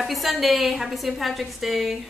Happy Sunday, happy St. Patrick's Day.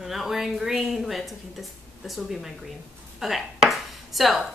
I'm not wearing green, but it's okay. This this will be my green. Okay, so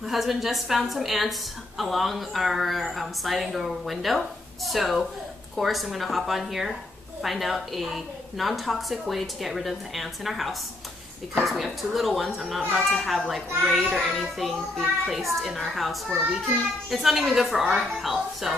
my husband just found some ants along our um, sliding door window. So of course I'm gonna hop on here, find out a non-toxic way to get rid of the ants in our house because we have two little ones. I'm not about to have like raid or anything be placed in our house where we can. It's not even good for our health. So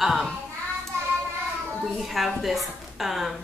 um, we have this. Um,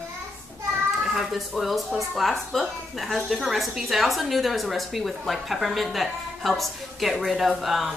I have this oils plus glass book that has different recipes. I also knew there was a recipe with like peppermint that helps get rid of um,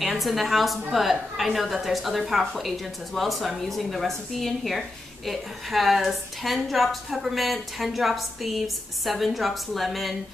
ants in the house, but I know that there's other powerful agents as well, so I'm using the recipe in here. It has 10 drops peppermint, 10 drops thieves, 7 drops lemon,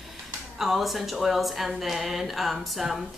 all essential oils, and then um, some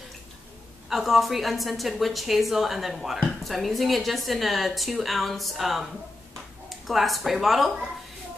alcohol-free unscented witch hazel, and then water. So I'm using it just in a 2 ounce um, glass spray bottle,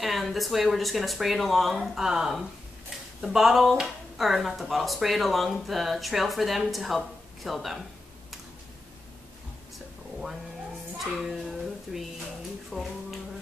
and this way we're just going to spray it along um, the bottle, or not the bottle, spray it along the trail for them to help kill them. So one, two, three, four,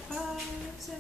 five, six,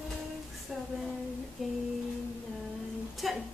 seven, eight, nine, ten.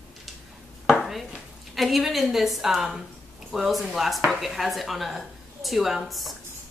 Alright. And even in this um, oils and glass book, it has it on a two ounce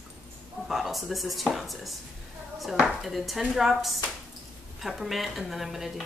bottle. So this is two ounces. So I did 10 drops peppermint and then I'm going to do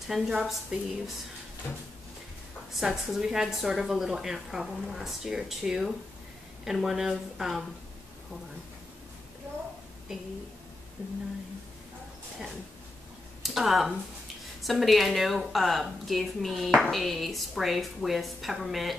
10 drops thieves. Sucks because we had sort of a little ant problem last year too. And one of, um, hold on, eight, nine, ten. Um, somebody I know uh, gave me a spray with peppermint.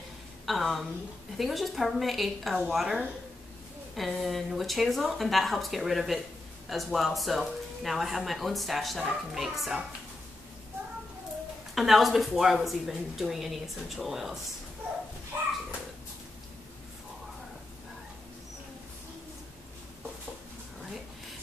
Um, I think it was just peppermint uh, water and witch hazel, and that helps get rid of it as well. So now I have my own stash that I can make. So, and that was before I was even doing any essential oils.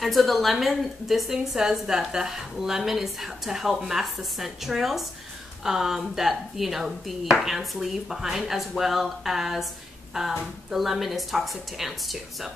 And so the lemon, this thing says that the lemon is to help mask the scent trails um, that you know the ants leave behind, as well as um, the lemon is toxic to ants too. So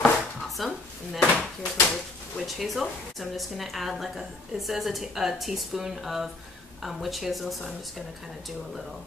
awesome. And then here's my witch hazel. So I'm just gonna add like a. It says a, a teaspoon of um, witch hazel, so I'm just gonna kind of do a little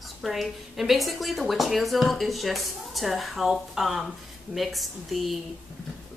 spray. And basically, the witch hazel is just to help um, mix the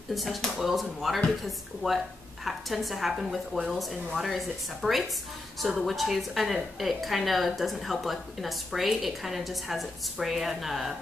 essential oils and water because what tends to happen with oils and water is it separates. So the witch hazel, and it, it kind of doesn't help like in a spray. It kind of just has it spray in a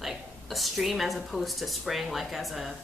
like a stream as opposed to spraying like as a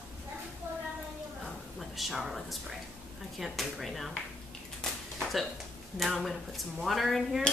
um, like a shower, like a spray. I can't think right now. So now I'm going to put some water in here.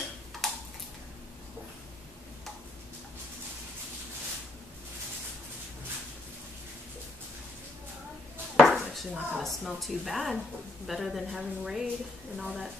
Actually not going to smell too bad. Better than having Raid and all that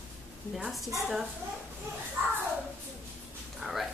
nasty stuff. All right.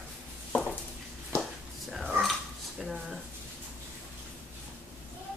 So, just going to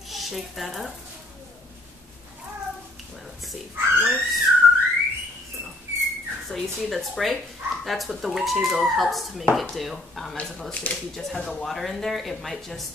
shake that up. Well, let's see. So, so you see that spray? That's what the witch hazel helps to make it do, um, as opposed to if you just have the water in there, it might just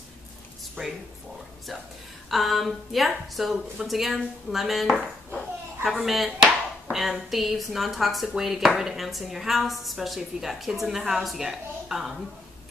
spray forward. So. Um, yeah, so once again, lemon, peppermint, and thieves, non-toxic way to get rid of ants in your house, especially if you got kids in the house, you got um,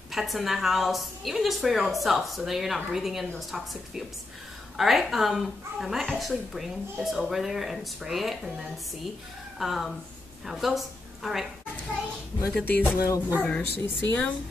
pets in the house, even just for your own self, so that you're not breathing in those toxic fumes. All right, um, I might actually bring this over there and spray it and then see um, how it goes. All right, look at these little boogers. You see them?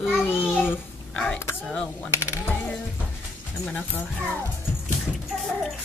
Ooh. All right, so one there. I'm gonna go ahead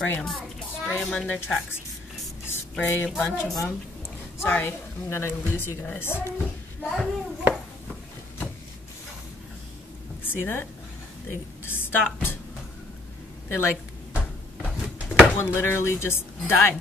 spray them. Spray them on their tracks. Spray a bunch of them. Sorry, I'm gonna lose you guys. See that? They just stopped. They like, that one literally just died.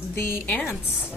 The ants.